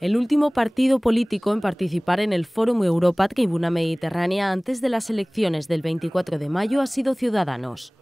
el último partido político en participar en el Fórum Europa Tribuna Mediterránea antes de las elecciones del 24 de mayo ha sido Ciudadanos.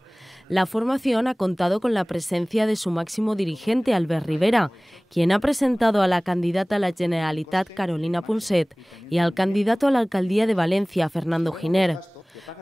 La formación ha contado con la presencia de su máximo dirigente, Albert Rivera, quien ha presentado a la candidata a la Generalitat, Carolina Punset, y al candidato a la alcaldía de Valencia, Fernando Giner.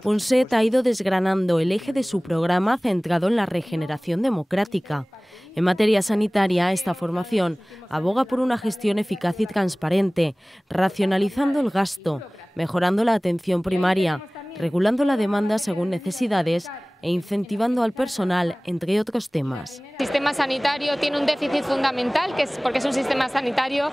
Punset ha ido desgranando el eje de su programa centrado en la regeneración democrática. En materia sanitaria, esta formación aboga por una gestión eficaz y transparente, racionalizando el gasto, mejorando la atención primaria, regulando la demanda según necesidades e incentivando al personal, entre otros temas. El sistema sanitario tiene un déficit fundamental, que es porque es un sistema sanitario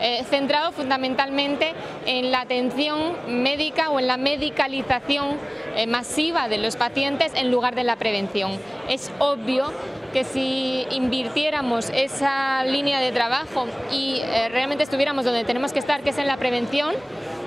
eh, centrado fundamentalmente en la atención médica o en la medicalización eh, masiva de los pacientes en lugar de la prevención. Es obvio que si invirtiéramos esa línea de trabajo y eh, realmente estuviéramos donde tenemos que estar, que es en la prevención,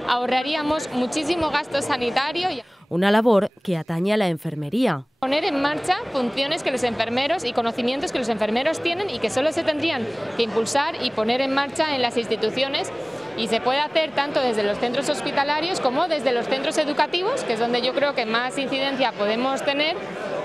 ahorraríamos muchísimo gasto sanitario. Una labor que atañe a la enfermería. Poner en marcha funciones que los enfermeros y conocimientos que los enfermeros tienen y que solo se tendrían que impulsar y poner en marcha en las instituciones y se puede hacer tanto desde los centros hospitalarios como desde los centros educativos, que es donde yo creo que más incidencia podemos tener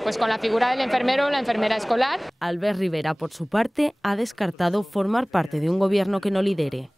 pues con la figura del enfermero o la enfermera escolar. Albert Rivera, por su parte, ha descartado formar parte de un gobierno que no lidere.